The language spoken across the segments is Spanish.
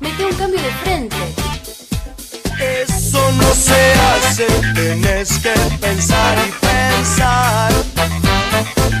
Mete un cambio de frente. Eso no se hace, tienes que pensar y pensar.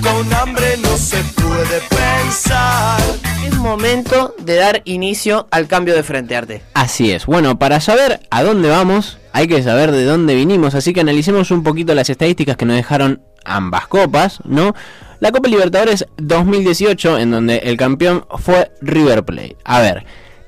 Con hambre no se puede pensar. Es momento de dar inicio al cambio de frente, Arte. Así es. Bueno, para saber a dónde vamos, hay que saber de dónde vinimos, así que analicemos un poquito las estadísticas que nos dejaron ambas copas, ¿no? La Copa Libertadores 2018, en donde el campeón fue River Plate. A ver,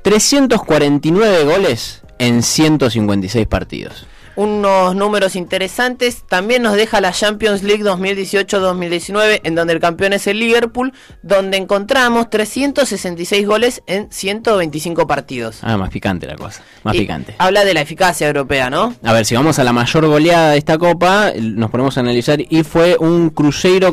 349 goles en 156 partidos. Unos números interesantes. También nos deja la Champions League 2018-2019, en donde el campeón es el Liverpool, donde encontramos 366 goles en 125 partidos. Ah, más picante la cosa, más Y picante. Habla de la eficacia europea, ¿no? A ver, si vamos a la mayor goleada de esta copa, nos ponemos a analizar y fue un Cruzeiro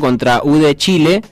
contra U de Chile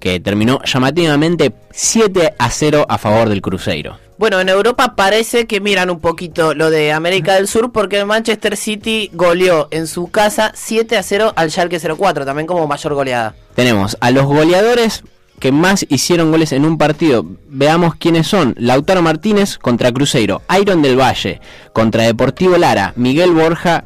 que terminó llamativamente 7 a 0 a favor del Cruzeiro. Bueno, en Europa parece que miran un poquito lo de América del Sur porque el Manchester City goleó en su casa 7 a 0 al Schalke 04, también como mayor goleada. Tenemos a los goleadores que más hicieron goles en un partido. Veamos quiénes son. Lautaro Martínez contra Cruzeiro, Iron del Valle contra Deportivo Lara, Miguel Borja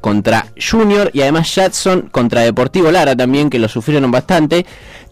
contra Junior y además Jadson contra Deportivo Lara también que lo sufrieron bastante.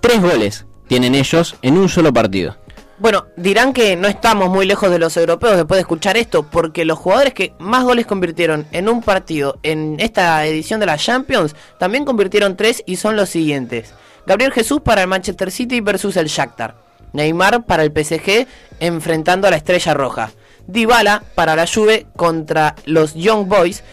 Tres goles tienen ellos en un solo partido. Bueno, dirán que no estamos muy lejos de los europeos después de escuchar esto, porque los jugadores que más goles convirtieron en un partido en esta edición de la Champions también convirtieron tres y son los siguientes. Gabriel Jesús para el Manchester City versus el Shakhtar. Neymar para el PSG enfrentando a la Estrella Roja. Dybala para la Juve contra los Young Boys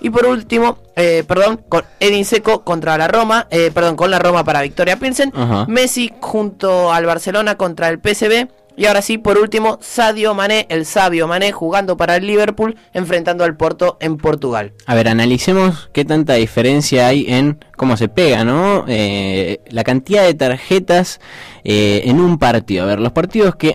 y por último, eh, perdón, con Edin Seco contra la Roma, eh, perdón, con la Roma para Victoria Pilsen. Messi junto al Barcelona contra el PSV y ahora sí, por último, Sadio Mané, el sabio Mané jugando para el Liverpool enfrentando al Porto en Portugal. A ver, analicemos qué tanta diferencia hay en cómo se pega, ¿no? Eh, la cantidad de tarjetas eh, en un partido. A ver, los partidos que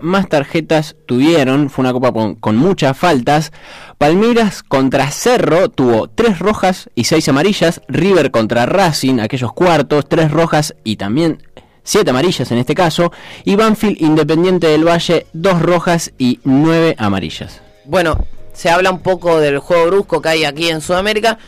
más tarjetas tuvieron fue una copa con, con muchas faltas. Palmeiras contra Cerro tuvo tres rojas y seis amarillas. River contra Racing, aquellos cuartos, tres rojas y también siete amarillas en este caso. Y Banfield Independiente del Valle, dos rojas y nueve amarillas. Bueno, se habla un poco del juego brusco que hay aquí en Sudamérica.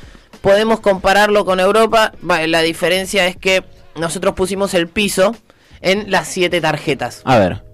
Podemos compararlo con Europa. La diferencia es que nosotros pusimos el piso en las siete tarjetas. A ver,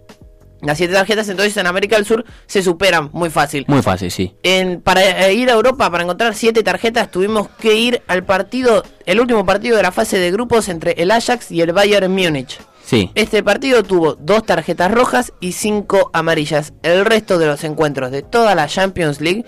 Las siete tarjetas entonces en América del Sur se superan muy fácil. muy fácil, sí. En, para eh, ir a Europa, para encontrar siete tarjetas, tuvimos que ir al partido, el último partido de la fase de grupos entre el Ajax y el Bayern Múnich. Sí. Este partido tuvo dos tarjetas rojas y cinco amarillas. El resto de los encuentros de toda la Champions League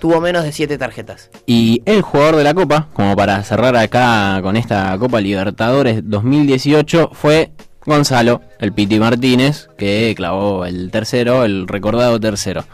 tuvo menos de siete tarjetas. Y el jugador de la Copa, como para cerrar acá con esta Copa Libertadores 2018, fue Gonzalo, el Piti Martínez, que clavó el tercero, el recordado tercero.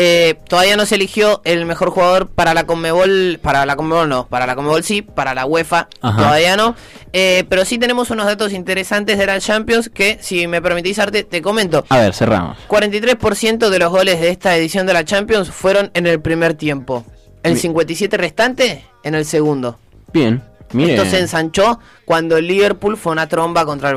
Eh, todavía no se eligió el mejor jugador para la Conmebol, para la Conmebol no, para la Conmebol sí, para la UEFA Ajá. todavía no. Eh, pero sí tenemos unos datos interesantes de la Champions que, si me permitís, Arte, te comento. A ver, cerramos. 43% de los goles de esta edición de la Champions fueron en el primer tiempo. El Bien. 57 restante en el segundo. Bien, Esto se ensanchó cuando el Liverpool fue una tromba contra el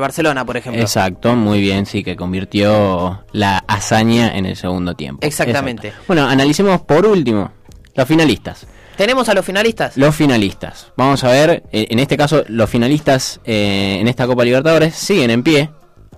Barcelona, por ejemplo. Exacto, muy bien, sí, que convirtió la hazaña en el segundo tiempo. Exactamente. Exacto. Bueno, analicemos por último los finalistas. ¿Tenemos a los finalistas? Los finalistas. Vamos a ver, eh, en este caso, los finalistas eh, en esta Copa Libertadores siguen en pie.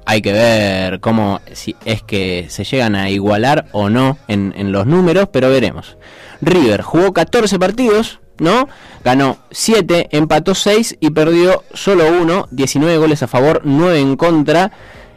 Hay que ver cómo si es que se llegan a igualar o no en, en los números, pero veremos. River jugó 14 partidos, ¿no? Ganó 7, empató 6 y perdió solo 1, 19 goles a favor, 9 en contra.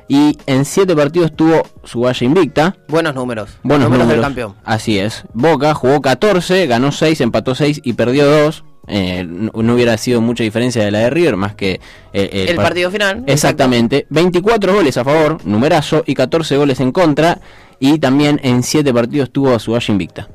Y en 7 partidos tuvo su valla invicta. Buenos números. Buenos números, números. del campeón. Así es. Boca jugó 14, ganó 6, empató 6 y perdió 2. Eh, no, no hubiera sido mucha diferencia de la de River, más que eh, El par- partido final. Exactamente. 24 goles a favor, numerazo, y 14 goles en contra. Y también en 7 partidos tuvo su valla invicta.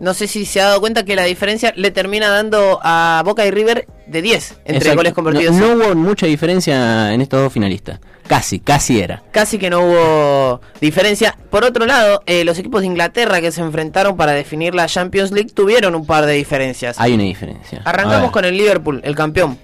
No sé si se ha dado cuenta que la diferencia le termina dando a Boca y River de 10 entre Exacto. goles convertidos. No, no hubo mucha diferencia en estos dos finalistas. Casi, casi era. Casi que no hubo diferencia. Por otro lado, eh, los equipos de Inglaterra que se enfrentaron para definir la Champions League tuvieron un par de diferencias. Hay una diferencia. Arrancamos con el Liverpool, el campeón.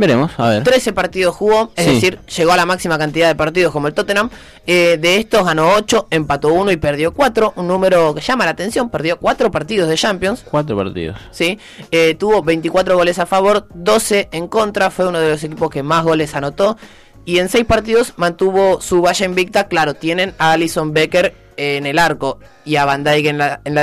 Veremos, a ver. 13 partidos jugó, es Sí. decir, llegó a la máxima cantidad de partidos como el Tottenham. Eh, de estos ganó 8, empató 1 y perdió 4. Un número que llama la atención, perdió 4 partidos de Champions. Cuatro partidos. ¿sí? Eh, tuvo 24 goles a favor, 12 en contra, fue uno de los equipos que más goles anotó. Y en 6 partidos mantuvo su valla invicta. Claro, tienen a Alison Becker en el arco y a Van Dijk en la, en la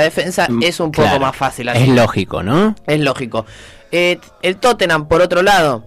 defensa. Mm, Es un poco más fácil así. Es lógico, ¿no? Es lógico. Eh, el Tottenham, por otro lado,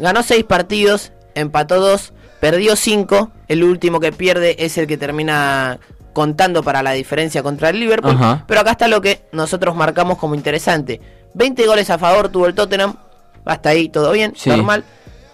ganó 6 partidos, empató 2, perdió 5. El último que pierde es el que termina contando para la diferencia contra el Liverpool. Ajá. Pero acá está lo que nosotros marcamos como interesante. 20 goles a favor tuvo el Tottenham. Hasta ahí todo bien, Sí. normal.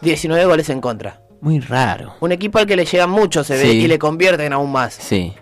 19 goles en contra. Muy raro. Un equipo al que le llegan mucho, se ve, y le convierten aún más. Sí.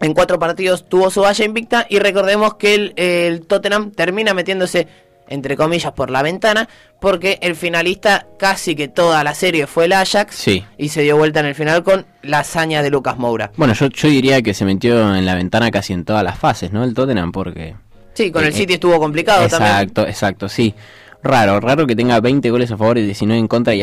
En cuatro partidos tuvo su valla invicta y recordemos que el, el Tottenham termina metiéndose, entre comillas, por la ventana, porque el finalista casi que toda la serie fue el Ajax Sí. y se dio vuelta en el final con la hazaña de Lucas Moura. Bueno, yo, yo diría que se metió en la ventana casi en todas las fases, ¿no? El Tottenham, porque... Sí, con Eh, el City estuvo complicado también. Exacto, exacto, sí. Raro, raro que tenga 20 goles a favor y 19 en contra y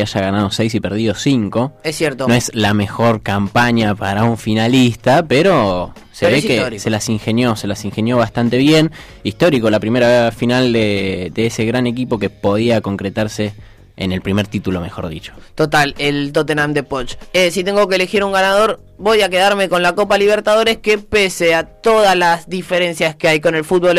haya ganado 6 y perdido 5. Es cierto. No es la mejor campaña para un finalista, pero se Pero ve que histórico. se las ingenió, se las ingenió bastante bien. Histórico, la primera final de, de ese gran equipo que podía concretarse en el primer título, mejor dicho. Total, el Tottenham de Poch. Eh, si tengo que elegir un ganador, voy a quedarme con la Copa Libertadores, que pese a todas las diferencias que hay con el fútbol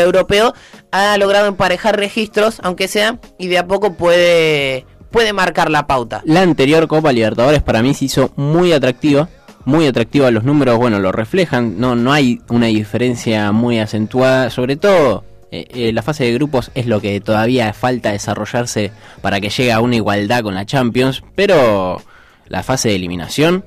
europeo, ha logrado emparejar registros, aunque sea, y de a poco puede, puede marcar la pauta. La anterior Copa Libertadores para mí se hizo muy atractiva. Muy atractiva, los números, bueno, lo reflejan. No, no hay una diferencia muy acentuada. Sobre todo, eh, eh, la fase de grupos es lo que todavía falta desarrollarse para que llegue a una igualdad con la Champions. Pero la fase de eliminación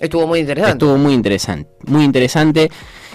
Estuvo muy interesante. estuvo muy interesante. Muy interesante.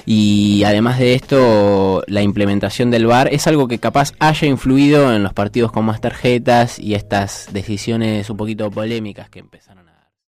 Y además de esto, la implementación del VAR es algo que capaz haya influido en los partidos con más tarjetas y estas decisiones un poquito polémicas que empezaron.